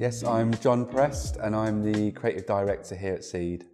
Yes, I'm Jon Prest and I'm the creative director here at Seed.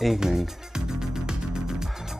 Evening.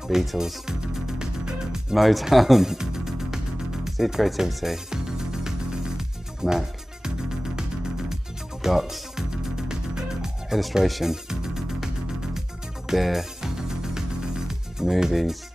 Beatles. Motown. Seed Creativity. Mac. Docs. Illustration. Beer. Movies.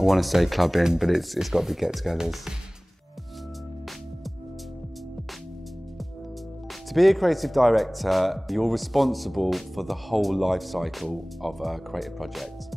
I want to say clubbing, but it's, it's got to be get-togethers. To be a creative director, you're responsible for the whole life cycle of a creative project.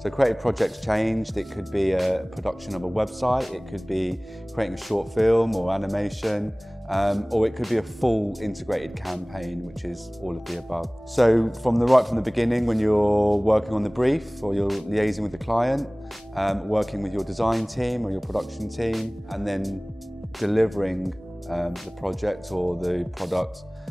So creative projects changed. It could be a production of a website, it could be creating a short film or animation, um, or it could be a full integrated campaign, which is all of the above. So from the right from the beginning, when you're working on the brief or you're liaising with the client, um, working with your design team or your production team, and then delivering um, the project or the product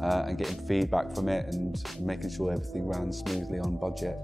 uh, and getting feedback from it and making sure everything ran smoothly on budget.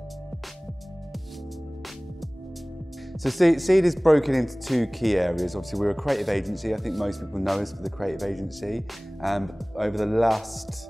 So Seed is broken into two key areas. Obviously, we're a creative agency. I think most people know us for the creative agency. Um, over the last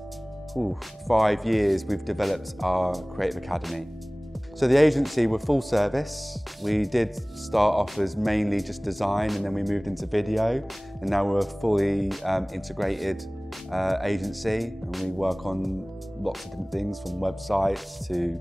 ooh, five years, we've developed our Creative Academy. So the agency, we're full service. We did start off as mainly just design and then we moved into video and now we're a fully um, integrated uh, agency and we work on lots of different things from websites to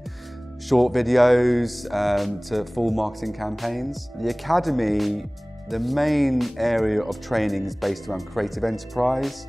short videos um, to full marketing campaigns. The Academy, the main area of training is based around creative enterprise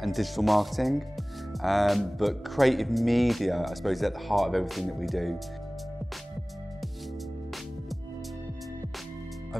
and digital marketing. Um, but creative media, I suppose, is at the heart of everything that we do.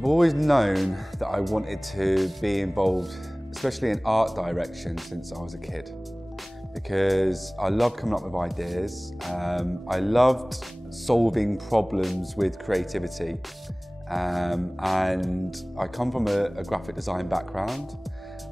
I've always known that I wanted to be involved, especially in art direction, since I was a kid. Because I loved coming up with ideas. Um, I loved solving problems with creativity. Um, and I come from a, a graphic design background,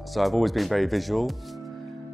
so I've always been very visual.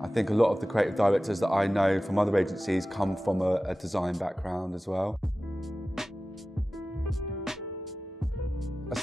I think a lot of the creative directors that I know from other agencies come from a, a design background as well.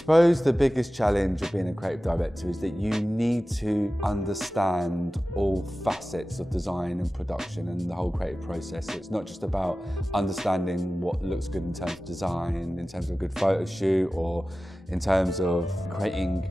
Suppose the biggest challenge of being a creative director is that you need to understand all facets of design and production and the whole creative process. It's not just about understanding what looks good in terms of design, in terms of a good photo shoot, or in terms of creating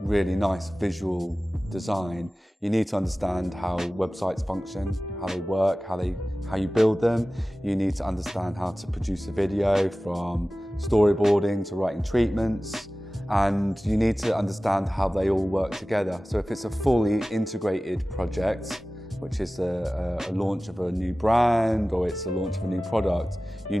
really nice visual design. You need to understand how websites function, how they work, how they how you build them. You need to understand how to produce a video from storyboarding to writing treatments and you need to understand how they all work together. So if it's a fully integrated project, which is a, a, launch of a new brand or it's a launch of a new product, you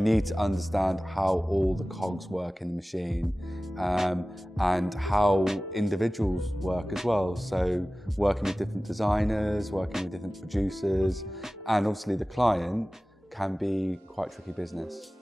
need to understand how all the cogs work in the machine um, and how individuals work as well. So working with different designers, working with different producers, and obviously the client can be quite tricky business.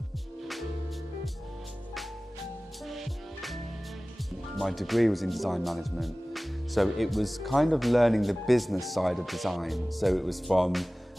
My degree was in design management. So it was kind of learning the business side of design. So it was from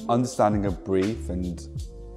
understanding a brief and,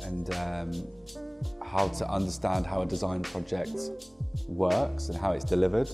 and um, how to understand how a design project works and how it's delivered.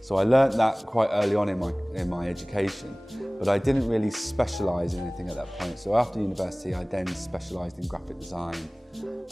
So I learned that quite early on in my, in my education, but I didn't really specialise in anything at that point. So after university, I then specialised in graphic design.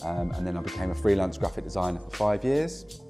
Um, and then I became a freelance graphic designer for five years.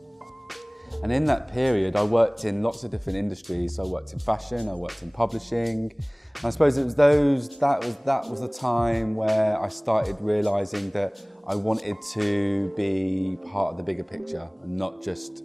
And in that period, I worked in lots of different industries. So I worked in fashion, I worked in publishing. And I suppose it was those, that was, that was the time where I started realizing that I wanted to be part of the bigger picture and not just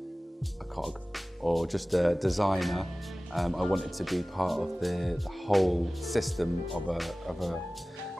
a cog or just a designer. Um, I wanted to be part of the, the whole system of a, of a,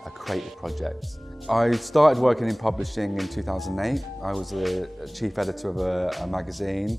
a creative project. I started working in publishing in 2008. I was a chief editor of a, a magazine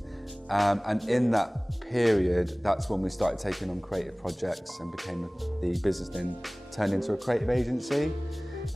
um, and in that period that's when we started taking on creative projects and became the business then turned into a creative agency.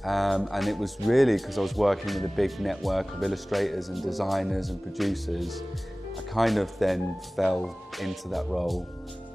Um, and it was really because I was working with a big network of illustrators and designers and producers. I kind of then fell into that role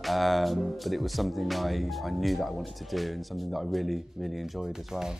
um, but it was something I, I knew that I wanted to do and something that I really, really enjoyed as well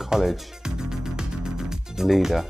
college, leader,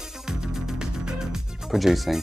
producing,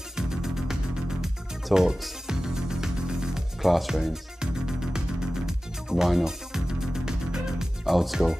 talks, classrooms, Vinyl. Old school.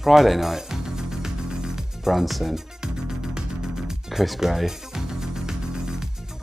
Friday night. Branson. Chris Gray.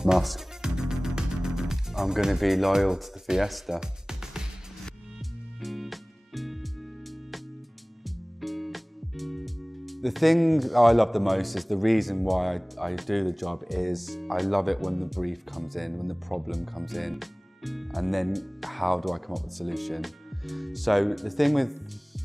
Musk. I'm going to be loyal to the Fiesta. The thing I love the most is the reason why I, I, do the job is I love it when the brief comes in, when the problem comes in, and then how do I come up with a solution. So the thing with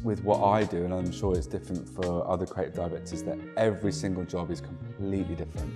with what I do, and I'm sure it's different for other creative directors, is that every single job is completely different.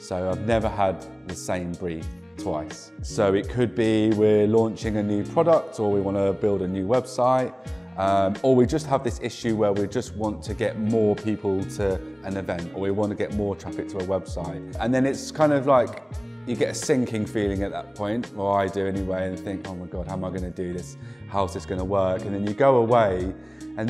So I've never had the same brief twice. So it could be we're launching a new product or we want to build a new website um, or we just have this issue where we just want to get more people to an event or we want to get more traffic to a website. And then it's kind of like you get a sinking feeling at that point, or I do anyway, and think, oh my God, how am I going to do this? How's this going to work? And then you go away and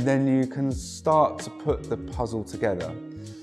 then you can start to put the puzzle together,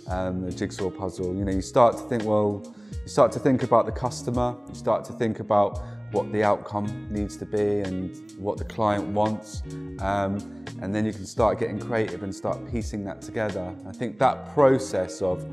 um, the jigsaw puzzle. You know, you start to think, well, you start to think about the customer, you start to think about what the outcome needs to be and what the client wants. Um, and then you can start getting creative and start piecing that together. I think that process of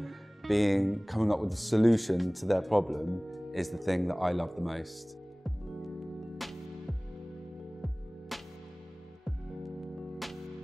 being coming up with a solution to their problem is the thing that I love the most.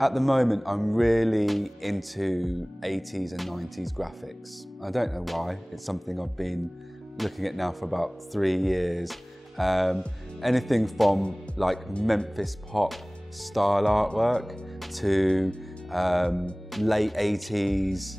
At the moment, I'm really into 80s and 90s graphics. I don't know why. It's something I've been looking at now for about three years. Um, anything from like Memphis pop style artwork to um, late 80s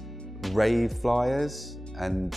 rave flyers and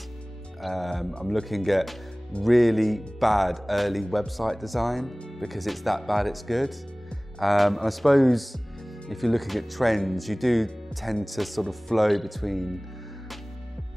um, I'm looking at really bad early website design because it's that bad it's good. Um, I suppose if you're looking at trends, you do tend to sort of flow between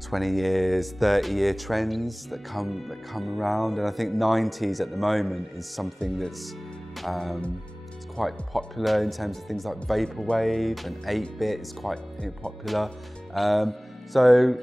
20 years, 30 year trends that come that come around. And I think 90s at the moment is something that's um, it's quite popular in terms of things like vaporwave and 8-bit is quite popular. Um, so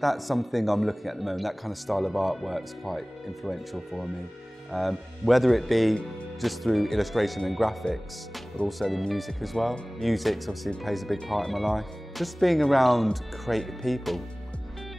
that's something I'm looking at the moment. That kind of style of artwork is quite influential for me. Um, whether it be just through illustration and graphics, but also the music as well. Music obviously plays a big part in my life. Just being around creative people,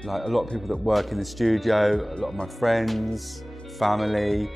like a lot of people that work in the studio, a lot of my friends, family,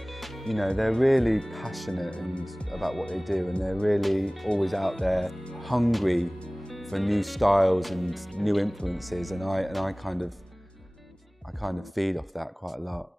you know, they're really passionate and about what they do and they're really always out there hungry for new styles and new influences and I, and I kind of I kind of feed off that quite a lot.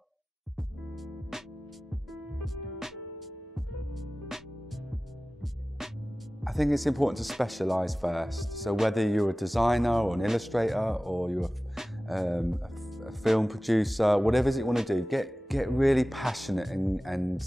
I think it's important to specialise first. So whether you're a designer or an illustrator or you're um, a, a, film producer, whatever it is you want to do, get, get really passionate and, and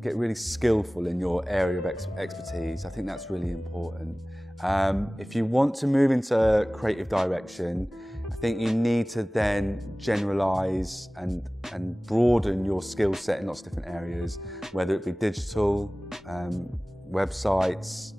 get really skillful in your area of ex expertise. I think that's really important. Um, if you want to move into creative direction, I think you need to then generalize and, and broaden your skill set in lots of different areas, whether it be digital, um, websites,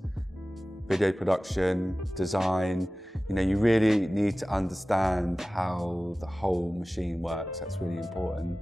video production, design, you know, you really need to understand how the whole machine works. That's really important.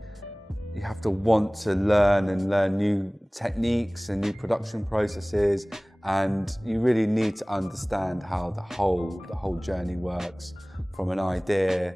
You have to want to learn and learn new techniques and new production processes and you really need to understand how the whole, the whole journey works from an idea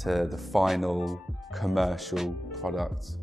to the final commercial product.